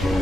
Great,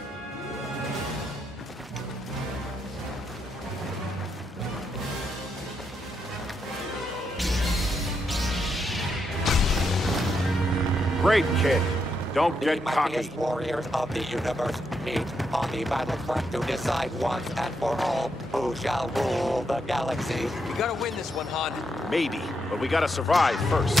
kid. Don't The get cocky. mightiest warriors of the universe meet on the battlefront to decide once and for all who shall rule the galaxy. We gotta win this one, Han. Maybe, but we gotta survive first.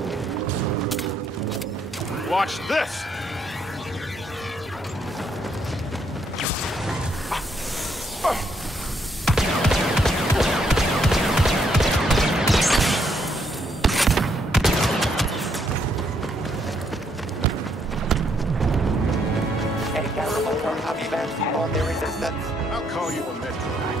For the resistance. I'll call you a midnight.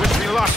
Wish me luck.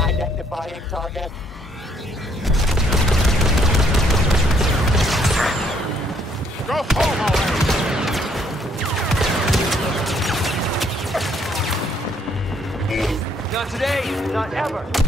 Identifying target. Go home already! Not today, not ever.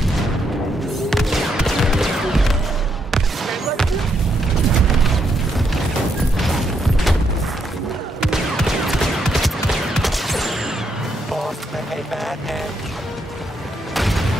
A madman.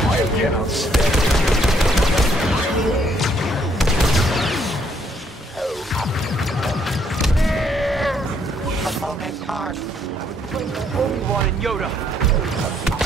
I cannot stay. Opponent armed. Obi-Wan and Yoda.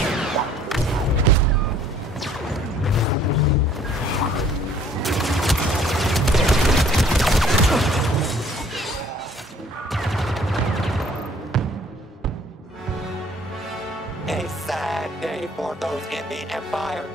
In the Empire.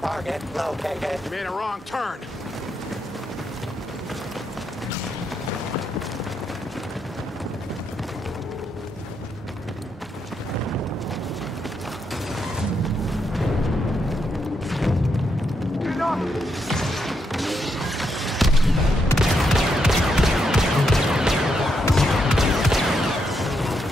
Target located. You made a wrong turn.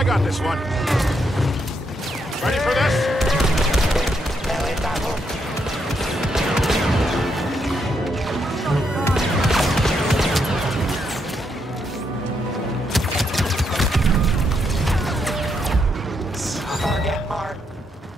I got this one. Ready for this?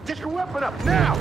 Get your weapon up now!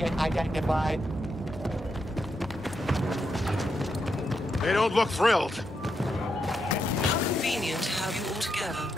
Target identified. They don't look thrilled. How Convenient to have you all together.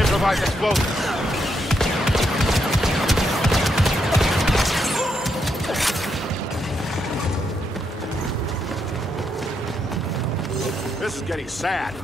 Improvise explosives. This is getting sad.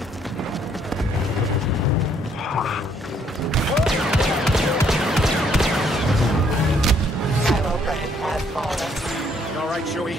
Chewie?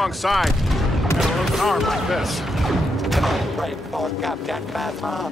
Wrong side. Never lose an arm like this. Right for Captain Phasma.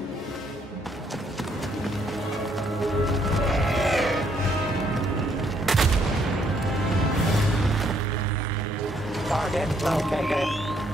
Target located.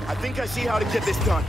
I think I see how to get this done.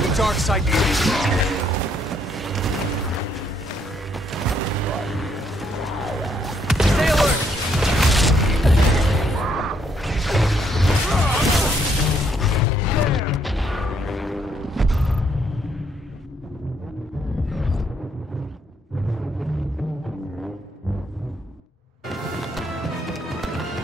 The dark side bleeds.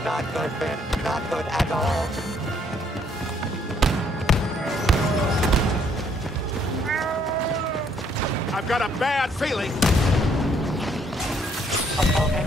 Not good, Finn. Not good at all. I've got a bad feeling. Opponent?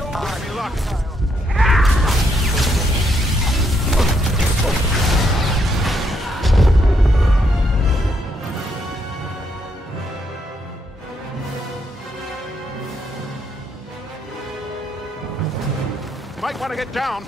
Might want to get down.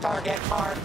Target marked.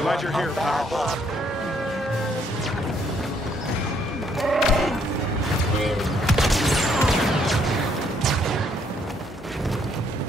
Glad you're here.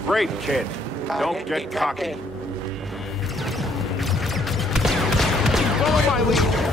Great, kid. Don't get cocky. Detected.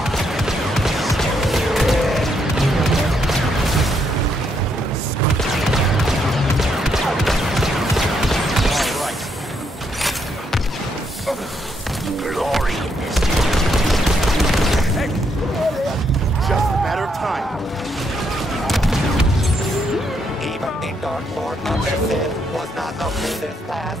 To this task.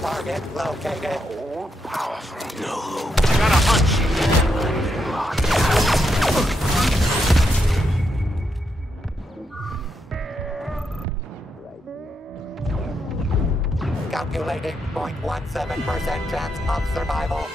Target located. Got a hunch. Calculating 0.17% chance of survival.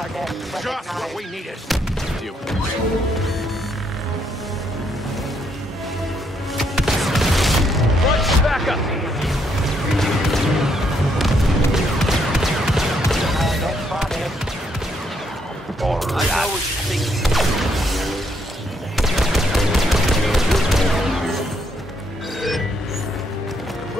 Target Just what we needed. You. Back up! I know what you're thinking.